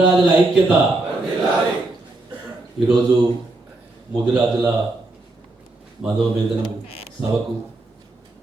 ముదిరాజుల ఐక్యత. ఈరోజు ముదిరాజుల మధోవేదనం సభకు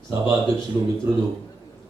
సభా అధ్యక్షులు మిత్రులు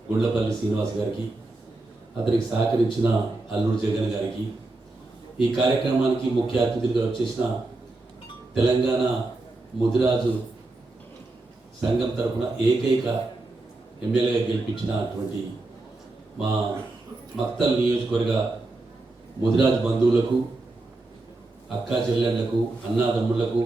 గుండ్లపల్లి శ్రీనివాస్ గారికి అతనికి సహకరించిన అల్లూరు జగన్ గారికి ఈ కార్యక్రమానికి ముఖ్య అతిథులుగా వచ్చేసిన తెలంగాణ ముదిరాజు సంఘం తరపున ఏకైక ఎమ్మెల్యేగా గెలిపించినటువంటి మా మక్తల్ నియోజకవర్గ ముదిరాజ్ బంధువులకు అక్కా చెల్లెళ్ళకు అన్నాదమ్ముళ్ళకు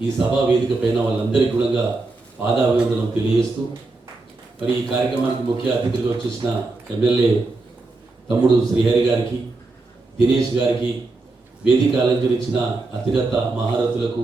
ఈ సభా వేదిక పైన వాళ్ళందరికీ కూడా పాదాభివందనం తెలియజేస్తూ మరి ఈ కార్యక్రమానికి ముఖ్య అతిథిగా వచ్చేసిన ఎమ్మెల్యే తమ్ముడు శ్రీహరి గారికి దినేష్ గారికి వేదిక అలంకరించిన అతిరత మహారథులకు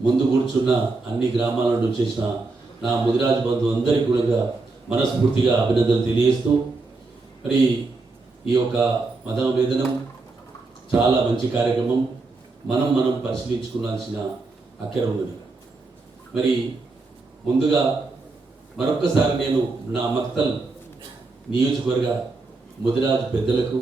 ముందు కూర్చున్న అన్ని గ్రామాల నుండి వచ్చేసిన నా ముదిరాజ్ బంధువు అందరికీ కూడా మనస్ఫూర్తిగా అభినందనలు తెలియజేస్తూ మరి ఈ యొక్క మదవేదనం చాలా మంచి కార్యక్రమం. మనం మనం పరిశీలించుకోవాల్సిన అక్కర ఉన్నది. మరి ముందుగా మరొక్కసారి నేను నా మక్తల్ నియోజకవర్గ ముదిరాజు పెద్దలకు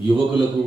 యువకులకు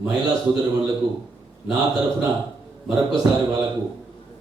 మహిళా సోదరులకు నా తరఫున మరొక్కసారి వాళ్ళకు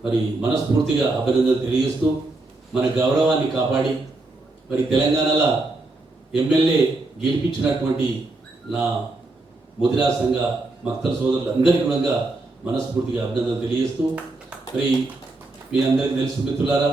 మరి మనస్ఫూర్తిగా అభినందనలు తెలియజేస్తూ మన గౌరవాన్ని కాపాడి మరి తెలంగాణలో ఎమ్మెల్యే గెలిపించినటువంటి నా ముదిరా సంఘ మక్తల సోదరులందరికీ కూడా మనస్ఫూర్తిగా అభినందనలు తెలియజేస్తూ మరి మీ అందరికీ తెలుసు మిత్రులారా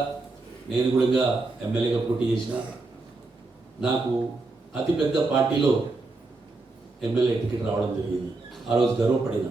నేను కూడా ఎమ్మెల్యేగా పోటీ చేసిన నాకు అతిపెద్ద పార్టీలో ఎమ్మెల్యే టికెట్ రావడం జరిగింది. ఆ రోజు గర్వపడిన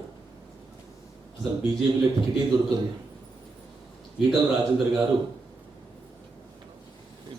అసలు బీజేపీలో టికెటే దొరకదు. ఈటల రాజేందర్ గారు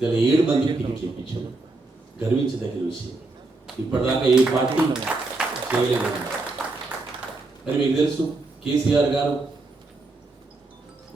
గల ఏడు మందికి టికెట్ చేయించారు. గర్వించదగిన విషయం. ఇప్పటిదాకా ఏ పార్టీ చేయలేదు. మరి మీకు తెలుసు కేసీఆర్ గారు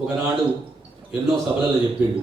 ఒకనాడు ఎన్నో సభలలో చెప్పిండు.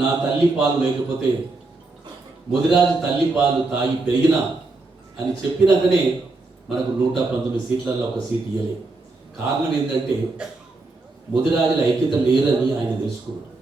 నా తల్లి పాలు లేకపోతే ముదిరాజు తల్లి పాలు తాగి పెరిగినా అని చెప్పినాకనే మనకు నూట పంతొమ్మిది సీట్లలో ఒక సీట్ ఇవ్వలే కారణం ఏంటంటే ముదిరాజుల ఐక్యత లేరని ఆయన తెలుసుకున్నాడు.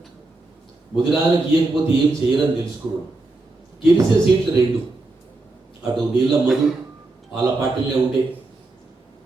ముదిరాజులకు ఇవ్వకపోతే ఏం చేయరని తెలుసుకున్నాడు. గెలిచే సీట్లు రెండు. అటు నీళ్ళ మధు వాళ్ళ పార్టీలే ఉండే.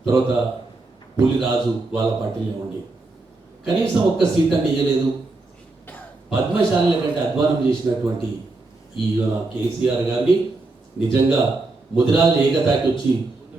తర్వాత పులిరాజు వాళ్ళ పార్టీలే ఉండే. కనీసం ఒక్క సీట్ అంటే ఇవ్వలేదు పద్మశాలల కంటే అధ్వానం చేసినటువంటి ఈ కేసీఆర్ గారిని నిజంగా ముదిరాలు ఏకతాటి వచ్చి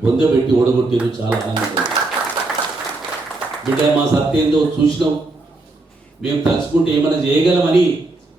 బొందబెట్టి ఓడగొట్టేది చాలా ఆనందం. బిడ్డ మా సత్యంతో చూసినాం. మేము తలుచుకుంటే ఏమైనా చేయగలమని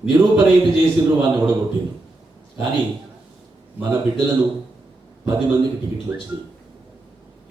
నిరూపణ అయితే చేసిండ్రు వాడిని ఓడగొట్టిండ్రు. కానీ మన బిడ్డలను పది మందికి టికెట్లు వచ్చినాయి.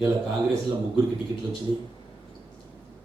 ఇలా కాంగ్రెస్లో ముగ్గురికి టికెట్లు వచ్చినాయి.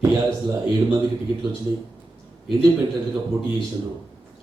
టీఆర్ఎస్లో ఏడు మందికి టికెట్లు వచ్చినాయి. ఇండిపెండెంట్గా పోటీ చేసినారు.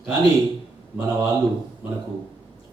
కానీ మన వాళ్ళు మనకు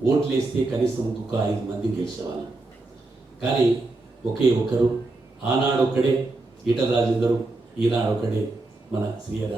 ఓట్లు వేస్తే కనీసం ఇంకొక ఐదు మంది గెలిచేవాళ్ళు. కానీ ఒకే ఒకరు ఆనాడు ఒక్కడే ఈటల రాజేందరు ఈనాడు ఒక్కడే మన శ్రీహరి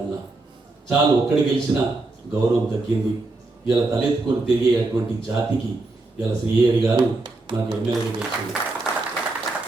చాలు ఒక్కడే గెలిచిన గౌరవం తగ్గింది. ఇలా తలెత్తుకొని తిరిగేటువంటి జాతికి ఇలా శ్రీహరి గారు మనకు ఎమ్మెల్యేగా గెలిచింది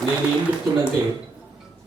నేను ఏం చెప్తున్నంటే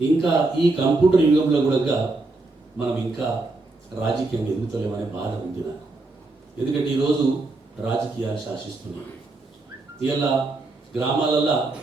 ఇంకా ఈ కంప్యూటర్ యుగంలో కూడా మనం ఇంకా రాజకీయంగా ఎదుగుతలేమనే బాధ ఉంది నాకు. ఎందుకంటే ఈరోజు రాజకీయాలు శాసిస్తున్నాను ఇలా గ్రామాలలో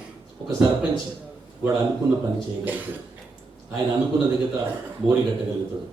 ఒక సర్పంచ్ వాడు అనుకున్న పని చేయగలుగుతాడు. ఆయన అనుకున్న దగ్గర మోరి కట్టగలుగుతాడు.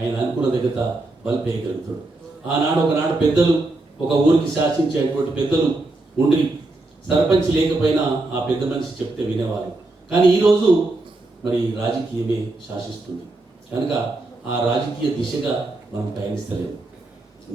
ఆయన అనుకున్న దగ్గర బల్బ్ వేయగలుగుతాడు. ఆనాడు ఒకనాడు పెద్దలు ఒక ఊరికి శాసించేటువంటి పెద్దలు ఉండి సర్పంచ్ లేకపోయినా ఆ పెద్ద మనిషి చెప్తే వినేవారు కానీ ఈరోజు మరి రాజకీయమే శాసిస్తుంది. కనుక ఆ రాజకీయ దిశగా మనం పయనిస్తలేము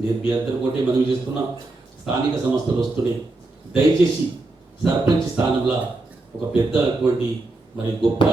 నేను మీ కోటే మనం చేస్తున్నాం. స్థానిక సంస్థలు వస్తున్నాయి. దయచేసి సర్పంచ్ స్థానంలో ఒక పెద్దటువంటి మరి గొప్ప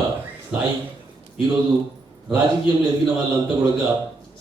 స్థాయి. ఈరోజు రాజకీయంలో ఎదిగిన వాళ్ళంతా కూడా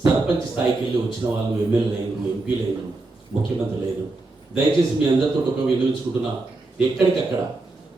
సర్పంచ్ స్థాయికి వెళ్ళి వచ్చిన వాళ్ళు ఎమ్మెల్యేలు అయినారు ఎంపీలు అయినరు ముఖ్యమంత్రులు అయినరు. దయచేసి మీ అందరితో ఒక వినియోగించుకుంటున్నా ఎక్కడికక్కడ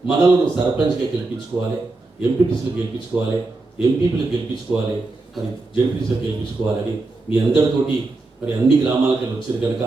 మనలను సర్పంచ్గా గెలిపించుకోవాలి ఎంపీటీసీలు గెలిపించుకోవాలి ఎంపీపీలు గెలిపించుకోవాలి మరి జడ్పీసీలు గెలిపించుకోవాలని మీ అందరితోటి మరి అన్ని గ్రామాలకి వెళ్ళి వచ్చారు కనుక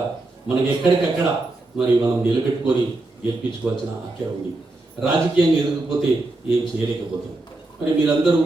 మనకి ఎక్కడికక్కడ మరి మనం నిలబెట్టుకొని గెలిపించుకోవాల్సిన అక్కడ ఉంది. రాజకీయంగా ఎదగకపోతే ఏం చేయలేకపోతాం మరి మీరందరూ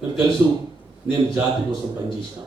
మీరు తెలుసు నేను జాతి కోసం పనిచేసిన.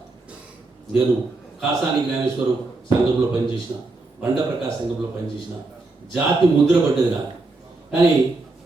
నేను కాసాని జ్ఞానేశ్వరం సంఘంలో పనిచేసిన. బండ ప్రకాశ్ సంఘంలో పనిచేసిన జాతి ముద్ర పడ్డది నాకు కానీ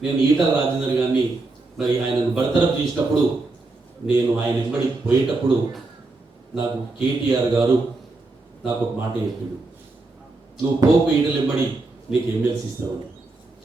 నేను ఈటల రాజేందర్ గారిని మరి ఆయనను బర్తరఫ్ చేసినప్పుడు నేను ఆయన వెంబడి పోయేటప్పుడు నాకు కేటీఆర్ గారు నాకు ఒక మాట చెప్పిండు నువ్వు పోపు ఈటలు వెంబడి నీకు ఎమ్మెల్సీ ఇస్తామని.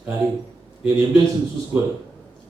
కానీ నేను ఎమ్మెల్సీని చూసుకోలే.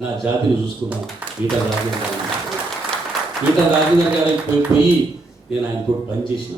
నా జాతిని చూసుకున్నాను ఈటల రాజేందర్ గారు. ఈటల రాజేందర్ గారికి పోయి పోయి నేను ఆయన తోటి పనిచేసిన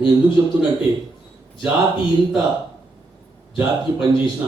నేను ఎందుకు చెప్తున్నంటే జాతి ఇంత జాతికి పనిచేసిన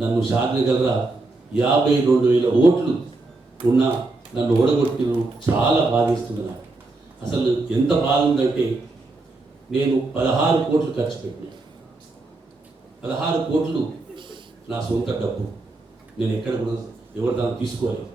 నన్ను షాద్నగర్రా యాభై రెండు వేల ఓట్లు ఉన్న నన్ను ఓడగొట్టిన చాలా బాధిస్తుంది నాకు. అసలు ఎంత బాధ ఉందంటే నేను పదహారు కోట్లు ఖర్చు పెట్టినా. పదహారు కోట్లు నా సొంత డబ్బు. నేను ఎక్కడ కూడా ఎవరి దాన్ని తీసుకోలేదు.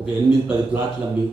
ఒక ఎనిమిది పది ప్లాట్లు అమ్మి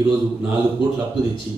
ఈరోజు నాలుగు కోట్లు అప్పు తెచ్చి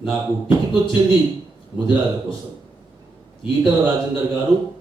నాకు టికెట్ వచ్చింది ముదిరాల కోసం ఈటల రాజేందర్ గారు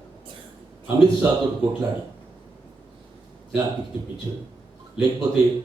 అమిత్ షాతో కొట్లాడి నాకు తెప్పించాడు. లేకపోతే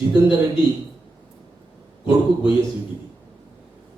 జితేందర్ రెడ్డి కొడుకు పోయే సీట్ ఇది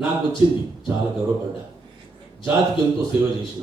నాకు వచ్చింది చాలా గౌరవపడ్డా. జాతికి ఎంతో సేవ చేసిన.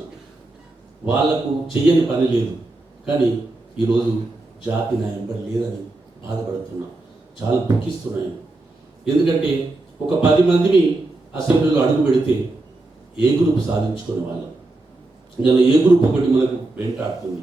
వాళ్ళకు చెయ్యని పని లేదు. కానీ ఈరోజు జాతి నా ఎంబడి లేదని బాధపడుతున్నా. చాలా దుఃఖిస్తున్నాను. ఎందుకంటే ఒక పది మందిని అసెంబ్లీలో అడుగు పెడితే ఏ గ్రూప్ సాధించుకునే వాళ్ళం? ఇలా ఏ గ్రూప్ ఒకటి మనకు వెంటాడుతుంది?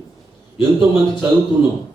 ఎంతోమంది చదువుతున్నాం.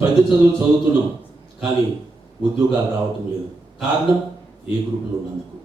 పెద్ద చదువులు చదువుతున్నాం. కానీ ఉద్యోగాలు రావటం లేదు. కారణం ఏ గ్రూపులో ఉన్నందుకు?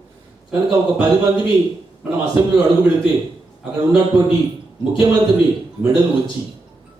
కనుక ఒక పది మందిని మనం అసెంబ్లీలో అడుగు పెడితే అక్కడ ఉన్నటువంటి ముఖ్యమంత్రిని మెడల్ వచ్చి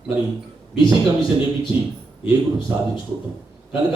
మరి బీసీ కమిషన్ వేపించి ఏ గ్రూప్ సాధించుకుంటాం? కనుక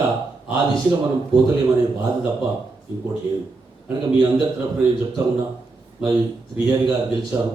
ఆ దిశగా మనం పోతలేమనే బాధ తప్ప ఇంకోటి లేదు. కనుక మీ అందరి తరఫున నేను చెప్తా ఉన్నా మరి శ్రీహరి గారు గెలిచారు.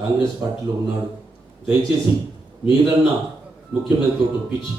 కాంగ్రెస్ పార్టీలో ఉన్నాడు. దయచేసి మీరన్నా ముఖ్యమంత్రితో ఒప్పించి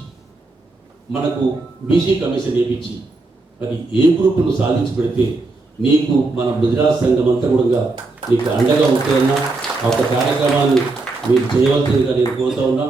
మనకు బీసీ కమిషన్ వేయించి మరి ఏ గ్రూపును సాధించి పెడితే నీకు మన గుజరాత్ సంఘం అంతా కూడా నీకు అండగా ఉంటుందన్నా ఆ ఒక కార్యక్రమాన్ని మీరు చేయవలసిందిగా నేను కోరుతా ఉన్నా.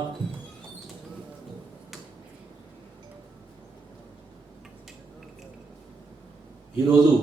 ఈరోజు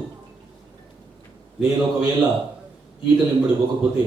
నేను ఒకవేళ ఈటలు ఎంబడి పోకపోతే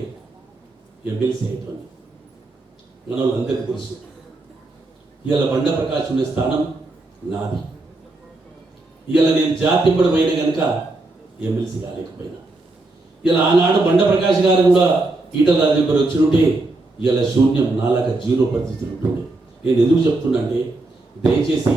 ఎమ్మెల్సీ అవుతుంది మన వాళ్ళందరికీ తెలుసు. ఇవాళ బండ ప్రకాశం ఉండే స్థానం నాది. ఇవాళ నేను జాతింపడి పోయిన కనుక ఎమ్మెల్సీ కాలేకపోయినా ఇలా ఆనాడు బండ ప్రకాష్ గారు కూడా ఈటల రాజేందర్ వచ్చినట్టే ఇలా శూన్యం నాలాగా జీరో పరిస్థితులు ఉంటుండే. నేను ఎందుకు చెప్తున్నా అంటే దయచేసి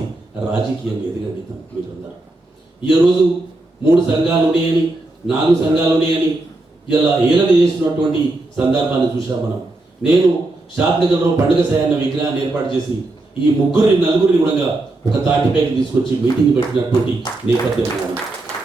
రాజకీయం ఎదగండి మీరందరూ. ఈ రోజు మూడు సంఘాలు ఉన్నాయని నాలుగు సంఘాలు ఉన్నాయని ఇలా ఏలన చేసినటువంటి సందర్భాన్ని చూసాం మనం. నేను షాద్నగర్లో పండుగ సాయన్న విగ్రహాన్ని ఏర్పాటు చేసి ఈ ముగ్గురిని నలుగురిని కూడా ఒక తాటిపైకి తీసుకొచ్చి మీటింగ్ పెట్టినటువంటి నేపథ్యం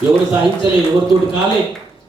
ఎవరు సాధించలే ఎవరితోటి కాలే.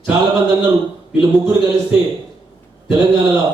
చాలా మంది అన్నారు వీళ్ళు ముగ్గురు కలిస్తే తెలంగాణలో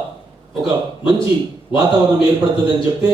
ఒక మంచి వాతావరణం ఏర్పడుతుంది అని చెప్తే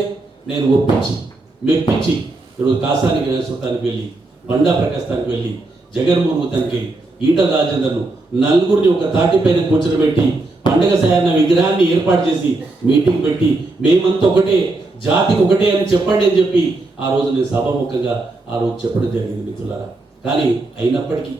నేను ఒప్పించి మెప్పించి ఇప్పుడు కాసానికి నేర్చుకోవటానికి వెళ్ళి బండా ప్రకాశానికి వెళ్ళి జగన్మోహన్ తనకి ఈటల రాజేందర్ను నలుగురిని ఒక తాటిపైన కూర్చోబెట్టి పండగ సాయన్న విగ్రహాన్ని ఏర్పాటు చేసి మీటింగ్ పెట్టి మేమంతా ఒకటే జాతికి ఒకటే అని చెప్పండి అని చెప్పి ఆ రోజు నేను సభాముఖంగా ఆ రోజు చెప్పడం జరిగింది మిత్రులారా. కానీ అయినప్పటికీ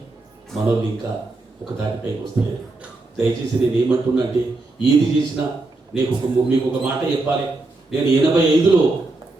మనోళ్ళు ఇంకా ఒక దాటిపైకి వస్తలేదు. దయచేసి నేను ఏమంటున్నా అంటే ఏది చేసినా నీకు ఒక మీకు ఒక మాట చెప్పాలి. నేను ఎనభై ఐదులో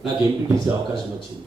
నాకు ఎంపీటీసీ అవకాశం వచ్చింది.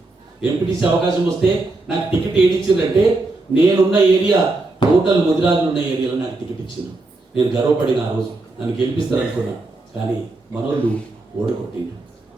ఎంపీటీసీ అవకాశం వస్తే నాకు టికెట్ ఏడిచ్చిందంటే నేనున్న ఏరియా టోటల్ ముదిరాజులు ఉన్న ఏరియాలో నాకు టికెట్ ఇచ్చిండు నేను గర్వపడిన ఆ రోజు. నన్ను గెలిపిస్తారు అనుకున్నా కానీ మనోళ్ళు ఓడగొట్టిండు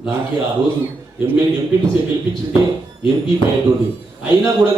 నాకే ఆ రోజు ఎంఏ ఎంపీటీసీ గెలిపించుంటే ఎంపీ పోయేటోడి అయినా కూడా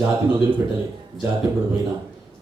జాతిని వదిలిపెట్టలే. జాతి కూడా పోయినా.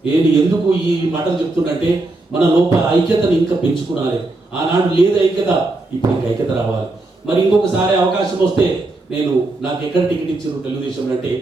నేను ఎందుకు ఈ మాటలు చెప్తున్నంటే మన లోపల ఐక్యతను ఇంకా పెంచుకునాలి. ఆనాడు లేదు ఐక్యత ఇప్పుడు ఇంకా ఐక్యత రావాలి. మరి ఇంకొకసారి అవకాశం వస్తే నేను నాకు ఎక్కడ టికెట్ ఇచ్చారు తెలుగుదేశం అంటే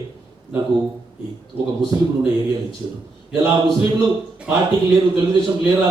నాకు ఒక ముస్లింలు ఉన్న ఏరియాలు ఇచ్చారు. ఇలా ముస్లింలు పార్టీకి లేరు తెలుగుదేశం లేరు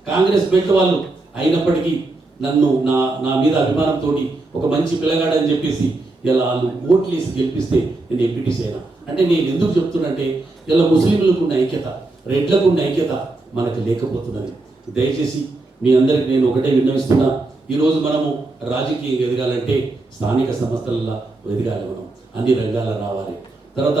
కాంగ్రెస్ బెల్ట్ వాళ్ళు అయినప్పటికీ నన్ను నా నా మీద అభిమానంతో ఒక మంచి పిల్లగాడని చెప్పేసి ఇలా వాళ్ళు ఓట్లు వేసి గెలిపిస్తే నేను ఎంపీటీసీ అయినా. అంటే నేను ఎందుకు చెప్తున్నంటే ఇలా ముస్లింలకు ఉన్న ఐక్యత రెడ్లకు ఉన్న ఐక్యత మనకు లేకపోతున్నది. దయచేసి మీ అందరికి నేను ఒకటే విన్నవిస్తున్నా ఈరోజు మనము రాజకీయంగా ఎదగాలంటే స్థానిక సంస్థలలో ఎదగాలి మనం. అన్ని రంగాల్లో రావాలి. తర్వాత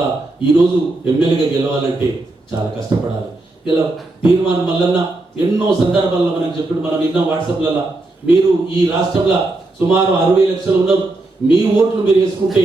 ఈరోజు ఎమ్మెల్యేగా గెలవాలంటే చాలా కష్టపడాలి. ఇలా తీర్మానం మల్లన్న ఎన్నో సందర్భాల్లో మనకు చెప్పిన మనం విన్నాం వాట్సాప్లలో మీరు ఈ రాష్ట్రంలో సుమారు అరవై లక్షలు ఉన్నారు మీ ఓట్లు మీరు వేసుకుంటే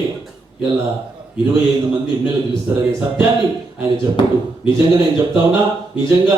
ఇలా ఇరవై ఐదు మంది ఎమ్మెల్యే గెలుస్తారనే సత్యాన్ని ఆయన చెప్పాడు. నిజంగా నేను చెప్తా ఉన్నా నిజంగా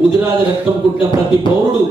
ముదిరాజు రక్తం పుట్టిన ప్రతి పౌరుడు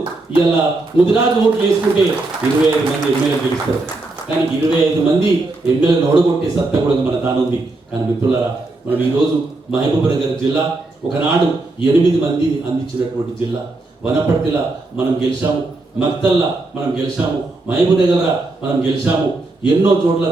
ఇలా ముదిరాజు ఓట్లు వేసుకుంటే ఇరవై ఐదు మంది ఎమ్మెల్యే గెలుస్తారు. కానీ ఇరవై ఐదు మంది ఎమ్మెల్యేలు ఓడగొట్టే సత్తా కూడా మన తానుంది కానీ మిత్రులారా మనం ఈరోజు మహబూబ్నగర్ జిల్లా ఒకనాడు ఎనిమిది మంది అందించినటువంటి జిల్లా. వనపర్తిలా మనం గెలిచాము మక్తల్లా మనం గెలిచాము మహబూబ్నగర్ మనం గెలిచాము ఎన్నో చోట్ల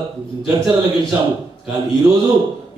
జడ్చర్ల గెలిచాము. కానీ ఈరోజు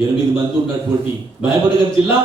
ఎనిమిది మంది ఉన్నటువంటి మహబూబ్నగర్ జిల్లా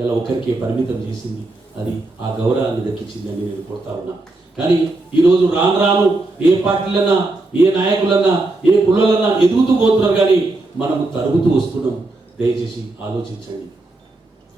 ఇలా ఒకరికే పరిమితం చేసింది. అది ఆ గౌరవాన్ని దక్కించింది అని నేను కోరుతా ఉన్నా. కానీ ఈరోజు రాను రాను ఏ పార్టీలన్నా ఏ నాయకులన్నా ఏ కులలన్నా ఎదుగుతూ పోతున్నారు కానీ మనము తరుగుతూ వస్తున్నాం. దయచేసి ఆలోచించండి.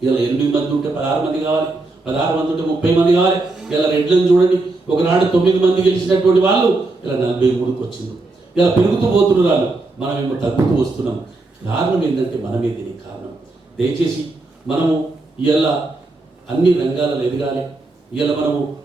ఇలా ఎనిమిది మంది ఉంటే పదహారు మంది కావాలి పదహారు మంది ఉంటే ముప్పై మంది కావాలి. ఇలా రెడ్లను చూడండి ఒకనాడు తొమ్మిది మంది గెలిచినటువంటి వాళ్ళు ఇలా నలభై మూడుకి వచ్చింది ఇలా పెరుగుతూ పోతున్నారు వాళ్ళు మనమేమో తగ్గుతూ వస్తున్నాం. కారణం ఏంటంటే మనమే దీనికి కారణం. దయచేసి మనము ఇలా అన్ని రంగాలలో ఎదగాలి ఇలా మనము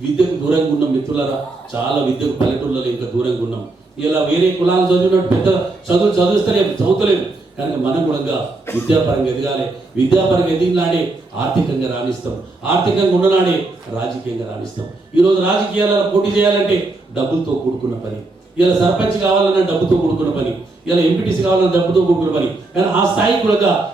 విద్యకు దూరంగా ఉన్నాం మిత్రులరా. చాలా విద్యకు పల్లెటూళ్ళలో ఇంకా దూరంగా ఉన్నాం. ఇలా వేరే కులాలు చదివినట్టు పెద్ద చదువులు చదువుస్తలేము చదువుతలేము కనుక మనం కూడా విద్యాపరంగా ఎదగాలి. విద్యాపరంగా ఎదిగినాడే ఆర్థికంగా రాణిస్తాం. ఆర్థికంగా ఉన్ననాడే రాజకీయంగా రాణిస్తాం. ఈరోజు రాజకీయాలలో పోటీ చేయాలంటే డబ్బులతో కూడుకున్న పని. ఇలా సర్పంచ్ కావాలన్నా డబ్బుతో కూడుకున్న పని. ఇలా ఎంపీటీసీ కావాలన్నా డబ్బుతో కూడుకున్న పని. కానీ ఆ స్థాయి కూడా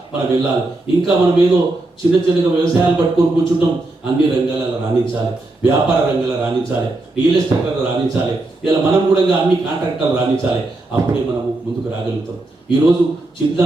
మనం వెళ్ళాలి. ఇంకా మనం ఏదో చిన్న చిన్నగా వ్యవసాయాలు పట్టుకొని కూర్చుంటాం. అన్ని రంగాలలో రాణించాలి. వ్యాపార రంగాల్లో రాణించాలి. రియల్ ఎస్టేట్లో రాణించాలి. ఇలా మనం కూడా అన్ని కాంట్రాక్టర్లు రాణించాలి. అప్పుడే మనము ముందుకు రాగలుగుతాం. ఈరోజు చిన్న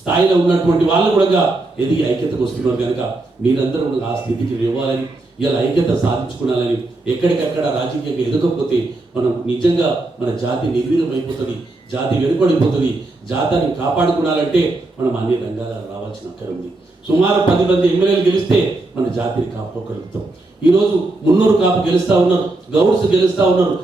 స్థాయిలో ఉన్నటువంటి వాళ్ళు కూడా ఎదిగి ఐక్యతకు వస్తున్నారు కనుక మీరందరూ కూడా ఆ స్థితికి ఇవ్వాలని ఇలా ఐక్యత సాధించుకోవాలని ఎక్కడికక్కడ రాజకీయంగా ఎదగకపోతే మనం నిజంగా మన జాతి నిర్వీర్యం అయిపోతుంది జాతి వెనుకడిపోతుంది జాతాన్ని కాపాడుకోవాలంటే మనం అన్ని రంగాల రావాల్సిన అక్కడ ఉంది. సుమారు పది మంది ఎమ్మెల్యేలు గెలిస్తే మన జాతిని కాపాడుకోగలుగుతాం ఈరోజు మున్నూరు కాపు గెలుస్తా ఉన్నారు గౌడ్స్ గెలుస్తా ఉన్నారు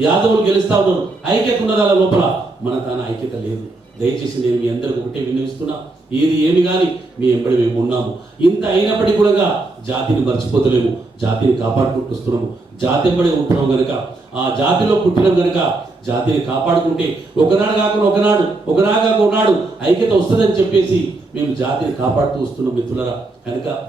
యాదవులు గెలుస్తా ఉన్నారు. ఐక్యత ఉన్నదాల లోపల మన తన ఐక్యత లేదు. దయచేసి నేను మీ అందరికి ఒకటే విన్నవిస్తున్నా ఏది ఏమి కానీ మీ ఎంబడి మేము ఉన్నాము. ఇంత అయినప్పటికీ కూడా జాతిని మర్చిపోతలేము జాతిని కాపాడుకుంటూ వస్తున్నాము. జాతి ఎంబడే ఉంటున్నాం కనుక ఆ జాతిలో పుట్టినాం కనుక జాతిని కాపాడుకుంటే ఒకనాడు కాకుండా ఒకనాడు ఒకనాడు కాక ఒకనాడు ఐక్యత వస్తుందని చెప్పేసి మేము జాతిని కాపాడుతూ వస్తున్నాం మిత్రులరా. కనుక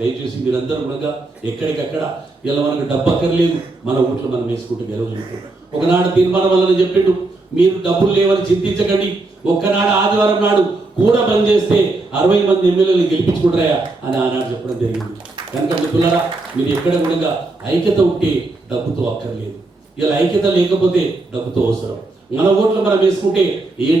దయచేసి మీరందరూ కూడా ఎక్కడికక్కడ ఇలా మనకు డబ్బక్కర్లేదు మన ఊట్లో మనం వేసుకుంటూ గెలవగలుగుతాం. ఒకనాడు తీర్మానం వల్ల చెప్పిండు మీరు డబ్బులు లేవని చింతించకండి. ఒక్కనాడు ఆదివారం నాడు కూడా పని చేస్తే అరవై మంది ఎమ్మెల్యేలు గెలిపించుకుంటారా అని ఆనాడు చెప్పడం జరిగింది. కనుక మిత్రులరా మీరు ఎక్కడ కూడా ఐక్యత ఉంటే డబ్బుతో అక్కర్లేదు. ఇలా ఐక్యత లేకపోతే డబ్బుతో అవసరం. మన ఓట్లు మనం వేసుకుంటే ఏ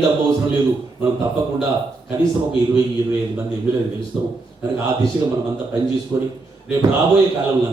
డబ్బు అవసరం లేదు. మనం తప్పకుండా కనీసం ఒక ఇరవై ఇరవై ఐదు మంది ఎమ్మెల్యేలు గెలుస్తాము. కనుక ఆ దిశగా మనం అంతా పని చేసుకొని రేపు రాబోయే కాలంలో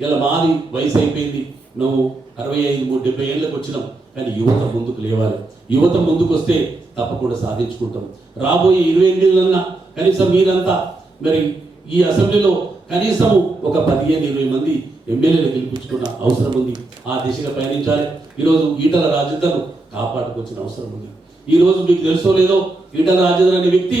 ఇలా మాది వయసు అయిపోయింది. నువ్వు అరవై ఐదు మూడు డెబ్బై ఏళ్ళకి వచ్చినాం కానీ యువత ముందుకు లేవాలి. యువత ముందుకు వస్తే తప్పకుండా సాధించుకుంటాం. రాబోయే ఇరవై ఎనిమిదిలన్నా కనీసం మీరంతా మరి ఈ అసెంబ్లీలో కనీసం ఒక పదిహేను ఇరవై మంది ఎమ్మెల్యేలు గెలిపించుకున్న అవసరం ఉంది. ఆ దిశగా పయనించాలి. ఈరోజు ఈటల రాజేందర్ను కాపాడుకొచ్చిన అవసరం ఉంది. ఈరోజు మీకు తెలుసో లేదో ఈటల రాజేందర్ అనే వ్యక్తి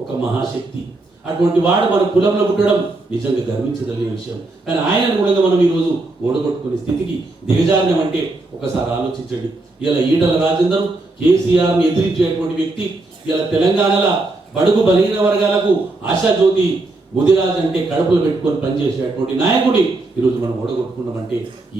ఒక మహాశక్తి. అటువంటి వాడు మన కులంలో పుట్టడం నిజంగా గర్వించదగిన విషయం. కానీ ఆయన కూడా మనం ఈరోజు ఓడగొట్టుకునే స్థితికి దిగజారినం అంటే ఒకసారి ఆలోచించండి. ఇలా ఈటల రాజేందర్ కేసీఆర్ని ఎదిరించేటువంటి వ్యక్తి ఇలా తెలంగాణలో బడుగు బలహీన వర్గాలకు ఆశాజ్యోతి ముదిరాజ్ అంటే కడుపులో పెట్టుకొని పనిచేసేటువంటి నాయకుడి ఈరోజు మనం ఓడగొట్టుకున్నామంటే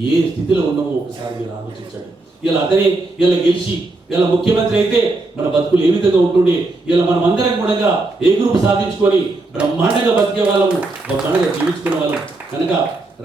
ఏ స్థితిలో ఉన్నామో ఒకసారి మీరు ఆలోచించండి. ఇలా అతనే ఇలా గెలిచి ఇలా ముఖ్యమంత్రి అయితే మన బతుకులు ఏ విధంగా ఉంటుండే ఇలా మనం అందరం కూడా ఏ గ్రూప్ సాధించుకొని బ్రహ్మాండంగా బతికే వాళ్ళము బ్రహ్మాండంగా జీవించుకునే వాళ్ళం. కనుక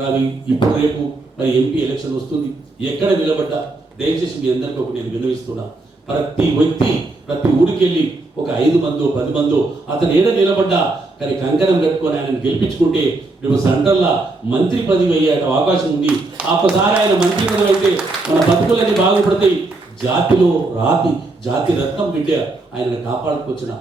రావి ఇప్పుడు రేపు మరి ఎంపీ ఎలక్షన్ వస్తుంది. ఎక్కడ నిలబడ్డా? దయచేసి మీ అందరికీ ఒక నేను వినవిస్తున్నా ప్రతి వ్యక్తి ప్రతి ఊరికి వెళ్ళి ఒక ఐదు మందో పది మందో అతను ఏడ నిలబడ్డా. కానీ కంకణం కట్టుకొని ఆయన గెలిపించుకుంటే రేపు సెంట్రల్లా మంత్రి పదవి అయ్యే అవకాశం ఉంది. ఒక్కసారి ఆయన మంత్రి పదవి అయితే మన బతుకులన్నీ బాగుపడతాయి. జాతిలో రాతి జాతి రత్నం బిడ్డ ఆయనను కాపాడుకొచ్చిన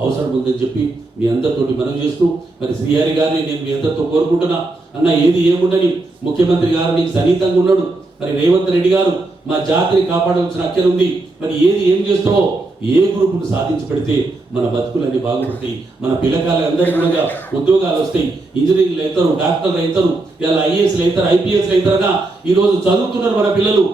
అవసరం ఉందని చెప్పి మీ అందరితోటి మనం చేస్తూ మరి శ్రీహరి గారిని నేను మీ అందరితో కోరుకుంటున్నా. అన్న ఏది ఏముండని ముఖ్యమంత్రి గారు నీకు సన్నిహితంగా ఉన్నాడు. మరి రేవంత్ రెడ్డి గారు మా జాతిని కాపాడవలసిన అక్కర ఉంది మరి ఏది ఏం చేస్తావో ఏ గ్రూపును సాధించి పెడితే మన బతుకులన్నీ బాగుపడతాయి? మన పిల్లకాయలు అందరికీ కూడా ఉద్యోగాలు వస్తాయి. ఇంజనీరింగ్లు అవుతారు డాక్టర్లు అవుతారు ఇలా ఐఏఎస్లు అవుతారు ఐపీఎస్లు అవుతారనా? ఈరోజు చదువుతున్నారు మన పిల్లలు.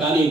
కానీ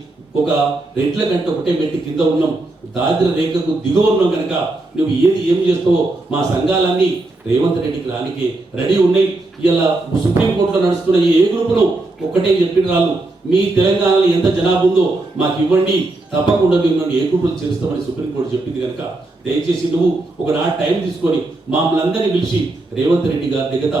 ఒక రెట్ల కంటే ఒకటే మెట్టి కింద ఉన్నాం. దారిద్ర రేఖకు దిగువ ఉన్నాం కనుక నువ్వు ఏది ఏం చేస్తావో మా సంఘాలన్నీ రేవంత్ రెడ్డికి రానికి రెడీ ఉన్నాయి. ఇలా సుప్రీంకోర్టులో నడుస్తున్న ఏ గ్రూపులు ఒక్కటే చెప్పిన వాళ్ళు మీ తెలంగాణలో ఎంత జనాభా ఉందో మాకు ఇవ్వండి. తప్పకుండా మేము నన్ను ఏ గ్రూపులు చేరుస్తామని సుప్రీంకోర్టు చెప్పింది కనుక దయచేసి నువ్వు ఒక నా టైం తీసుకొని మమ్మల్ని పిలిచి రేవంత్ రెడ్డి గారి దగ్గర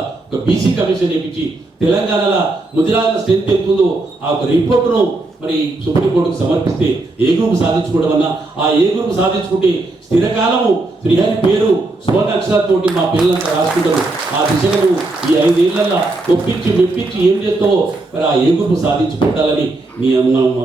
ఒక బీసీ కమిషన్ వేయించి తెలంగాణలో ముద్రాల స్ట్రెంత్ ఎంత ఉందో ఆ ఒక రిపోర్టును మరి సుప్రీంకోర్టుకు సమర్పిస్తే ఏ గ్రూప్ సాధించుకోవడం వల్ల ఆ ఏ గ్రూప్ సాధించుకుంటే స్థిరకాలము శ్రీహరి పేరు స్వర్ణాక్షరాలతోటి మా పిల్లలంతా రాసుకుంటారు. ఆ దిశలను ఈ ఐదేళ్ళలో ఒప్పించి మెప్పించి ఏం చేస్తావో మరి ఆ ఏ గ్రూప్ సాధించి పెట్టాలని మీ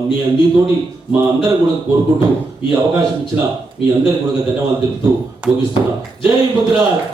మీ అందరితోటి మా అందరం కూడా కోరుకుంటూ ఈ అవకాశం ఇచ్చిన మీ అందరికీ కూడా ధన్యవాదాలు తెలుపుతూ ముగిస్తున్నా. జై ముద్రాజ్